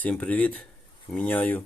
Всім привіт! Міняю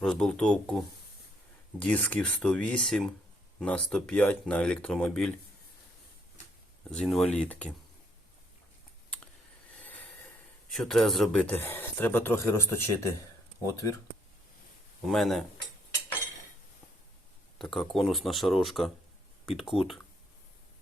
розболтовку дисків 108 на 105 на електромобіль з інвалідки. Що треба зробити? Треба трохи розточити отвір. У мене така конусна шарошка під кут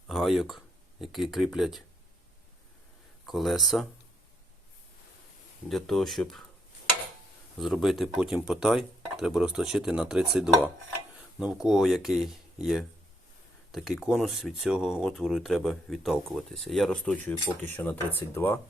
гайок, які кріплять колеса для того, щоб зробити потім потай, треба розточити на 32. Ну, в кого який є такий конус, від цього отвору треба відталкуватися. Я розточую поки що на 32,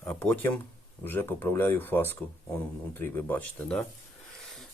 а потім вже поправляю фаску. Вон внутрі, ви бачите, да?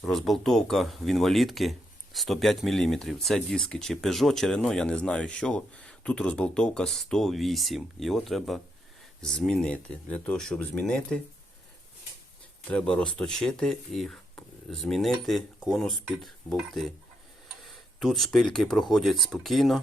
Розболтовка в інвалідки 105 мм. Це диски чи Peugeot, чи Renault, я не знаю з чого. Тут розболтовка 108. Його треба змінити. Для того, щоб змінити, треба розточити і змінити конус під болти. Тут шпильки проходять спокійно.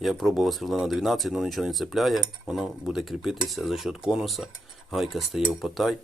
Я пробував сверло на 12, але нічого не цепляє. Воно буде кріпитися за счет конуса. Гайка стає в потай.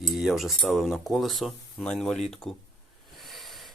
І я вже ставив на колесо на інвалідку.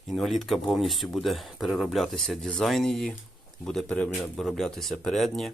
Інвалідка повністю буде перероблятися дизайн її, буде перероблятися передня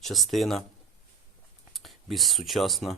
частина більш сучасна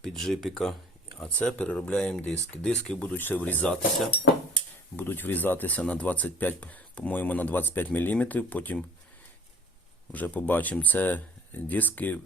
під джипіка. А це переробляємо диски. Диски будуть все врізатися. Будуть врізатися на 25, по-моєму, на 25 мм. Потім вже побачимо. Це диски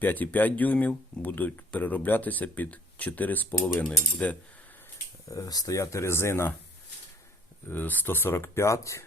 5,5 дюймів будуть перероблятися під 4,5. Буде е, стояти резина е, 145,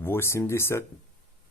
80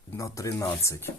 на 13.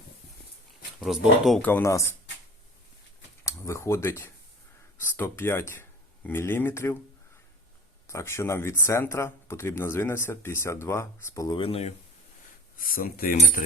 Розболтовка в нас виходить 105 мм. Так що нам від центра потрібно звинутися 52,5 см.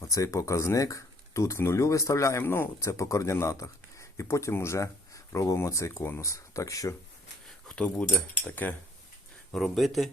Оцей показник. Тут в нулю виставляємо, ну це по координатах. І потім вже робимо цей конус. Так що, хто буде таке робити,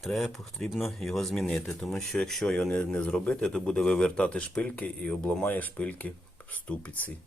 треба потрібно його змінити. Тому що якщо його не, не зробити, то буде вивертати шпильки і обламає шпильки в ступиці.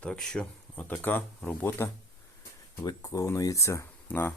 Так що, отака робота виконується на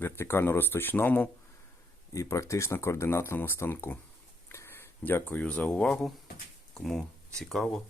вертикально-розточному і практично координатному станку. Дякую за увагу. Кому цікаво,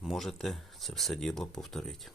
можете це все діло повторити.